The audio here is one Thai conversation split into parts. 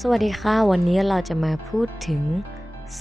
สวัสดีค่ะ วันนี้เราจะมาพูดถึง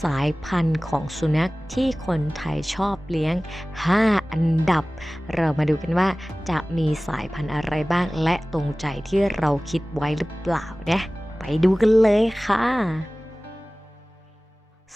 สายพันธุ์ของสุนัขที่คนไทยชอบเลี้ยง 5 อันดับ เรามาดูกันว่าจะมีสายพันธุ์อะไรบ้าง และตรงใจที่เราคิดไว้หรือเปล่านะ ไปดูกันเลยค่ะ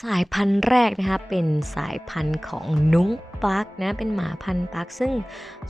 สายพันธุ์แรกนะคะเป็นสายพันธุ์ของนุ้งปักนะเป็นหมาพันธุ์ปัก ซึ่ง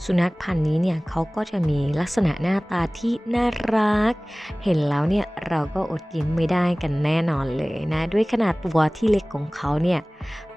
สุนัขพันธุ์นี้เนี่ยเขาก็จะมีลักษณะหน้าตาที่น่ารัก เห็นแล้วเนี่ยเราก็อดยิ้มไม่ได้กันแน่นอนเลยนะด้วยขนาดตัวที่เล็กของเขาเนี่ย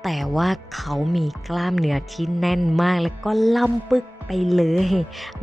แต่ว่าเขามีกล้ามเนื้อที่แน่นมากแล้วก็ล่ำปึกไปเลย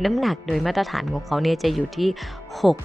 น้ำหนักโดยมาตรฐานของเขาเนี่ยจะอยู่ที่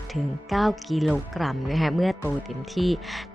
6-9 กิโลกรัมนะคะเมื่อโตเต็มที่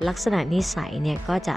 ลักษณะนิสัยเนี่ยก็จะ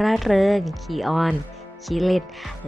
ร่าเริงขี้อ่อนขี้เล่น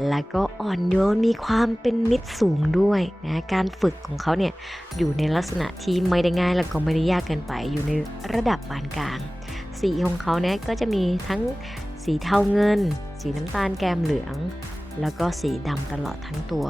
และก็อ่อนโยนมีความเป็นมิตรสูงด้วยนะการฝึกของเขาเนี่ยอยู่ในลักษณะที่ไม่ได้ง่ายแล้วก็ไม่ได้ยากเกินไปอยู่ในระดับปานกลาง สีของเขาเนี่ยก็จะมีทั้งสีเทาเงิน สีน้ำตาลแกมเหลือง แล้วก็สีดำตลอดทั้งตัว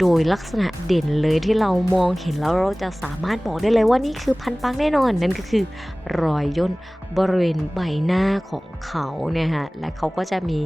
โดยลักษณะเด่นเลยที่เรามองเห็นแล้วเราจะสามารถบอกได้เลยว่านี่คือพันปังแน่นอนนั่นก็คือ รอยย่นบริเวณใบหน้าของเขาเนี่ยฮะและเขาก็จะมี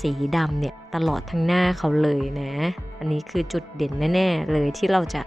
สีดำเนี่ยตลอดทั้งหน้าเขาเลยนะ อันนี้คือจุดเด่นแน่ๆเลยที่เราจะ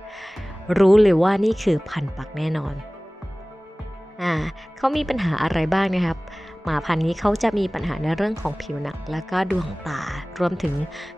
รู้เลยว่านี่คือพันปักแน่นอนอ่าเขามีปัญหาอะไรบ้างนะครับ มาพันธุ์นี้เขาจะมีปัญหาในเรื่องของผิวหนังและก็ดวงตา รวมถึง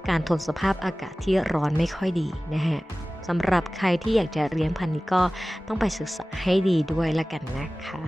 การทนสภาพอากาศที่ร้อนไม่ค่อยดีนะฮะสำหรับใครที่อยากจะเลี้ยงพันธุ์นี้ก็ต้องไปศึกษาให้ดีด้วยละกันนะคะ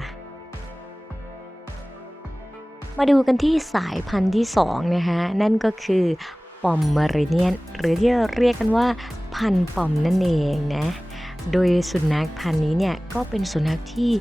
มาดูกันที่สายพันธุ์ที่2นะคะนั่นก็คือปอมเมริเนียน หรือที่เราเรียกกันว่าพันธุ์ปอมนั่นเองนะ โดยสุนัขพันธุ์นี้เนี่ยก็เป็นสุนัขที่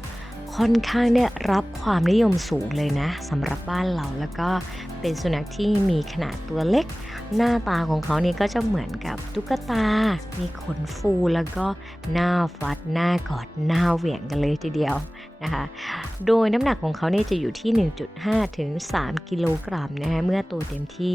ค่อนข้างได้รับความนิยมสูงเลยนะสำหรับบ้านเราแล้วก็เป็นสุนัขที่มีขนาดตัวเล็ก หน้าตาของเขานี่ก็จะเหมือนกับตุ๊กตา มีขนฟูแล้วก็หน้าฟัดหน้ากอดหน้าเหวี่ยงกันเลยทีเดียวนะคะ โดยน้ำหนักของเขาเนี่ยจะอยู่ที่ 1.5 ถึง 3 กิโลกรัมนะคะเมื่อโตเต็มที่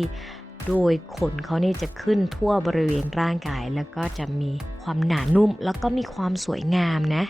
โดยขนเขานี่จะขึ้นทั่วบริเวณร่างกาย แล้วก็จะมีความหนานุ่ม แล้วก็มีความสวยงามนะ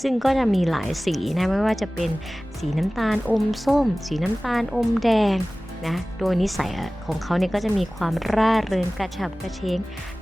ซึ่งก็จะมีหลายสีนะไม่ว่าจะเป็นสีน้ำตาลอมส้ม สีน้ำตาลอมแดงนะโดยนิสัยของเขาเนี่ยก็จะมีความร่าเริงกระฉับกระเฉง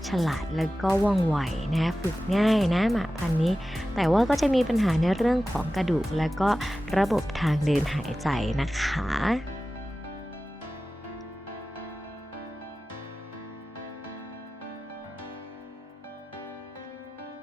ฉลาดแล้วก็ว่องไวนะฝึกง่ายนะหมาพันนี้ แต่ว่าก็จะมีปัญหาในเรื่องของกระดูก และก็ระบบทางเดินหายใจนะคะ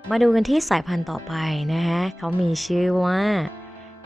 มาดูกันที่สายพันธุ์ต่อไปนะฮะเขามีชื่อว่า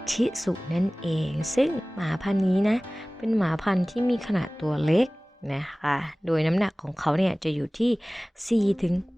ชิสุนั่นเอง ซึ่งหมาพันธุ์นี้นะ เป็นหมาพันธุ์ที่มีขนาดตัวเล็กนะคะ โดยน้ำหนักของเขาเนี่ยจะอยู่ที่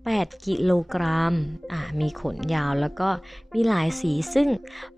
4-8 กิโลกรัม อ่า มีขนยาวแล้วก็มีหลายสีซึ่ง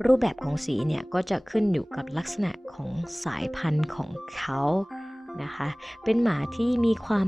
รูปแบบของสีเนี่ย ก็จะขึ้นอยู่กับลักษณะของสายพันธุ์ของเขา นะคะ เป็นหมาที่มีความ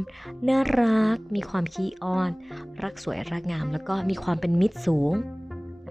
น่ารัก มีความขี้อ้อน รักสวยรักงาม แล้วก็มีความเป็นมิตรสูง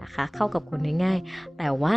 นะคะเข้ากับคนได้ง่าย แต่ว่า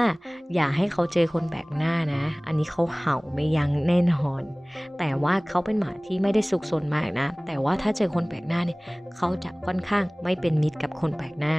อย่าให้เขาเจอคนแปลกหน้านะ อันนี้เขาเห่าไม่ยั้งแน่นอน แต่ว่าเขาเป็นหมาที่ไม่ได้สุกสนมากนะ แต่ว่าถ้าเจอคนแปลกหน้าเนี่ยเขาจะค่อนข้างไม่เป็นมิตรกับคนแปลกหน้า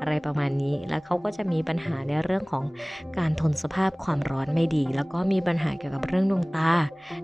อะไรประมาณนี้ แล้วเขาก็จะมีปัญหาในเรื่องของการทนสภาพความร้อนไม่ดี แล้วก็มีปัญหาเกี่ยวกับเรื่องดวงตา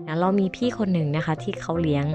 นะเรามีพี่คนหนึ่งนะคะ ที่เขาเลี้ยง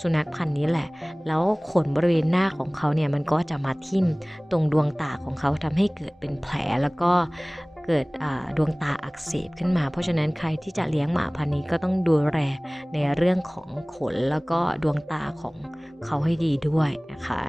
สุนัขพันธุ์นี้แหละ แล้วขนบริเวณหน้าของเขาเนี่ยมันก็จะมาทิ่มตรงดวงตาของเขาทำให้เกิดเป็นแผลแล้วก็เกิดดวงตาอักเสบขึ้นมา เพราะฉะนั้นใครที่จะเลี้ยงหมาพันธุ์นี้ก็ต้องดูแลในเรื่องของขนแล้วก็ดวงตาของเขาให้ดีด้วยนะคะ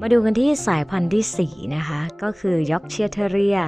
มาดูกันที่สายพันธุ์ที่ 4 นะคะ ก็คือยอกเชียเทเรีย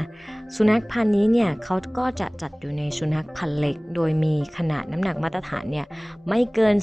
สุนัขพันธุ์นี้เนี่ยเขาก็จะจัดอยู่ในสุนัขพันธุ์เล็ก โดยมีขนาดน้ำหนักมาตรฐานเนี่ยไม่เกิน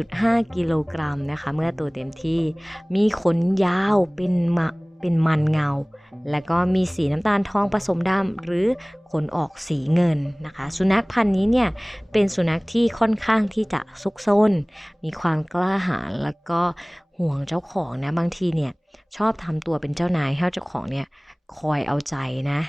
3.5 กิโลกรัมนะคะ เมื่อตัวเต็มที่มีขนยาวเป็นมะเป็นมันเงา แล้วก็มีสีน้ำตาลทองผสมดำหรือขนออกสีเงินนะคะ สุนัขพันธุ์นี้เนี่ยเป็นสุนัขที่ค่อนข้างที่จะซุกซนมีความกล้าหาญแล้วก็ห่วงเจ้าของนะบางทีเนี่ย ชอบทำตัวเป็นเจ้านายให้เจ้าของเนี่ยคอยเอาใจนะ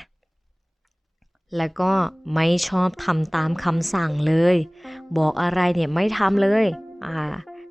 แล้วก็ไม่ชอบทำตามคำสั่งเลย บอกอะไรเนี่ยไม่ทำเลยอ่า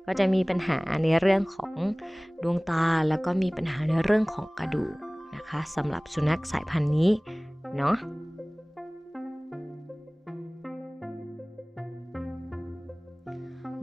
ก็จะมีปัญหาในเรื่องของดวงตาแล้วก็มีปัญหาในเรื่องของกระดูกนะคะสำหรับสุนัขสายพันธุ์นี้เนาะ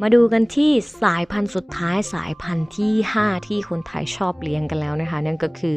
มาดูกันที่สายพันธุ์สุดท้ายสายพันธุ์ที่ 5 ที่คนไทยชอบเลี้ยงกันแล้วนะคะ นั่นก็คือ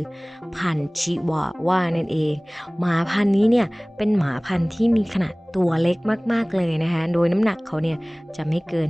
พันธุ์ชิวาว่านั่นเอง หมาพันธุ์นี้เนี่ยเป็นหมาพันธุ์ที่มีขนาดตัวเล็กมาก ๆ เลยนะคะ โดยน้ำหนักเขาเนี่ยจะไม่เกิน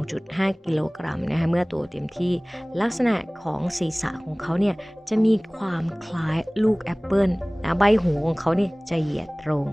2.5 กิโลกรัมนะคะ เมื่อตัวเต็มที่ ลักษณะของศีรษะของเขาเนี่ยจะมีความคล้ายลูกแอปเปิลนะ ใบหูของเขาเนี่ยจะเหยียดตรง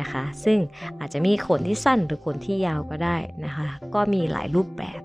นะคะ ซึ่งอาจจะมีขนที่สั้นหรือขนที่ยาวก็ได้นะคะ ก็มีหลายรูปแบบ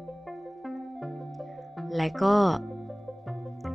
และก็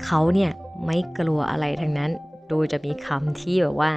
เขาเนี่ยไม่กลัวอะไรทั้งนั้น โดยจะมีคำที่แบบว่า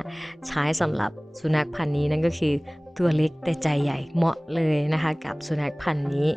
ใช้สำหรับสุนัขพันธุ์นี้นั่นก็คือตัวเล็กแต่ใจใหญ่เหมาะเลยนะคะกับสุนัขพันธุ์นี้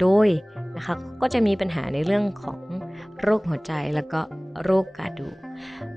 โดยนะคะก็จะมีปัญหาในเรื่องของโรคหัวใจแล้วก็โรคกระดูก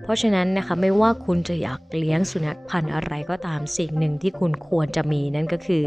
เพราะฉะนั้นนะคะไม่ว่าคุณจะอยากเลี้ยงสุนัขพันธุ์อะไรก็ตามสิ่งหนึ่งที่คุณควรจะมีนั่นก็คือ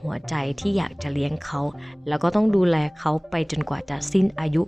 หัวใจที่อยากจะเลี้ยงเขา แล้วก็ต้องดูแลเขาไปจนกว่าจะสิ้นอายุ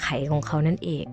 ไขของเขานั่นเอง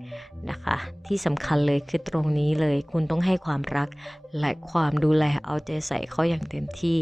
นะคะ ที่สำคัญเลยคือตรงนี้เลยคุณต้องให้ความรัก และความดูแลเอาใจใส่เขาอย่างเต็มที่